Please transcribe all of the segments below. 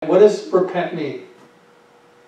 What does repent mean?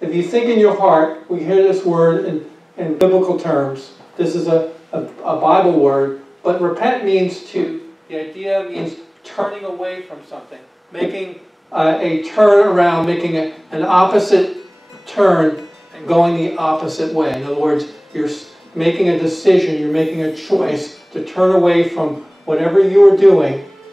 If you think in your heart, we hear this word in, in biblical terms. This is a, a, a Bible word, but repent means to. The idea means turning away from something, making uh, a turn around, making a, an opposite turn and going the opposite way. In other words, you're making a decision, you're making a choice to turn away from whatever you are doing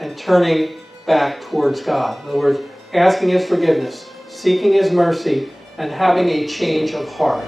and turning back towards God. In other words, asking His forgiveness, seeking His mercy, and having a change of heart.